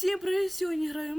Всім привіт! Сьогодні граю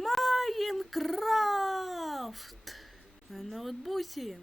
Майнкрафт на ноутбуці.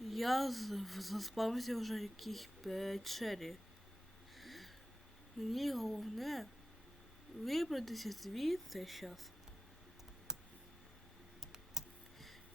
Я заспався вже якійсь печері. Мені головне вибратися звідси зараз.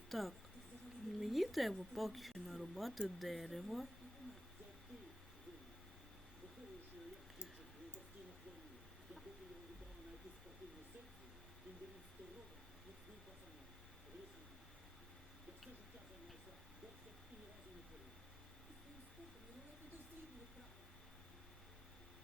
Так, мені треба поки що нарубати дерево.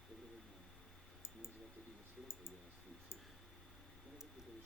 Доброго дня. Мене дитину з Сорока, я слідчий. Мене викликали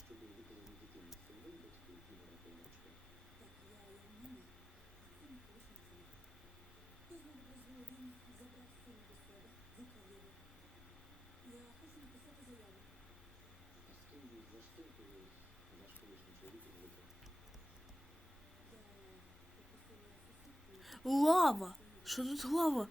Лава! Що тут лава?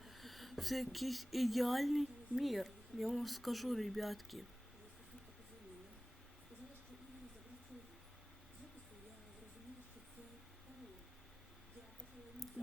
Це якийсь ідеальний мір. Я вам скажу, ребятки.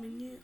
коли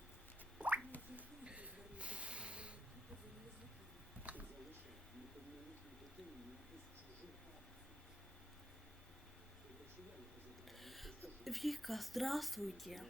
Вика, здравствуйте.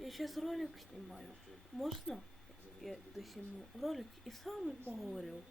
Я сейчас ролик снимаю. Можно? Я досниму ролик и с вами поговорю.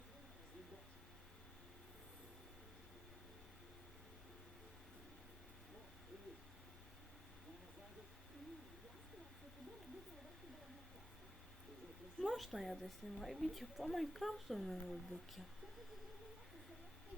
Можно я доснимаю видео по Майнкрафту на ноутбуке?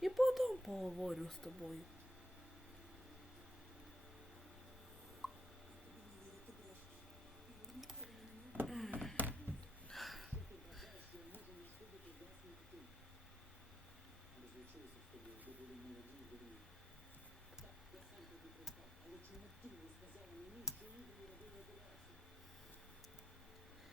И потом поговорю с тобой.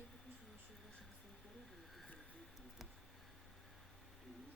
Я попрошу, що вашого сина поробили, тоді відповідь. Ми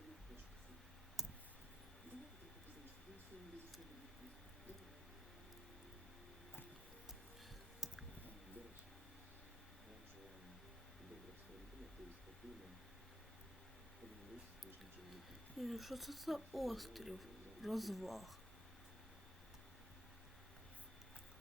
Ні, ну що це за острів розваг?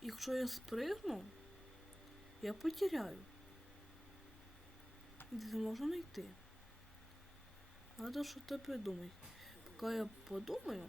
Якщо я спригну, я потеряю. Не можу знайти. Надо що-то придумати. Поки я подумаю,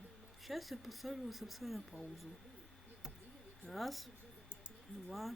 зараз я поставлю все на паузу. Раз, два.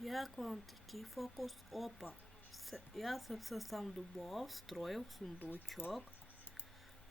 Як вам такий фокус? Опа. Все, я це все сам дубав, строїв сундучок.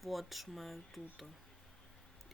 Вот ж мене тут.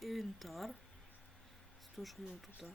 Інвентар. В тут?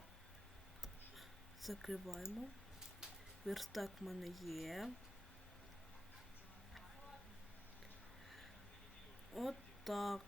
Закриваємо. Верстак в мене є. От так.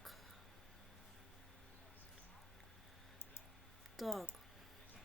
Так.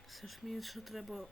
Все ж мені ще треба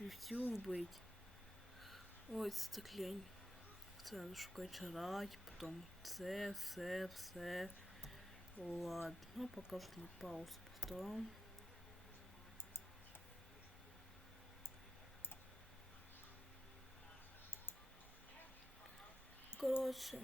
вівцю вбити. Ой, це так лень. Це треба шукати жрать, потім це, все, все. Ладно, ну покажу на паузу потом. Короче.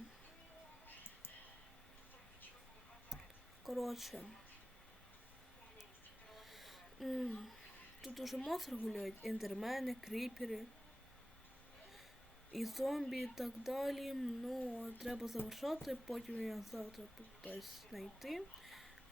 Короче. М, Тут уже монстри гуляють, ендермени, кріпери. І зомбі і так далі. Ну, треба завершати, потім я завтра попитаюсь знайти.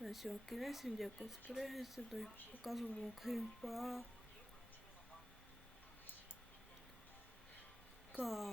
На цьому кінець, дякую показую вам кріпа. Ка.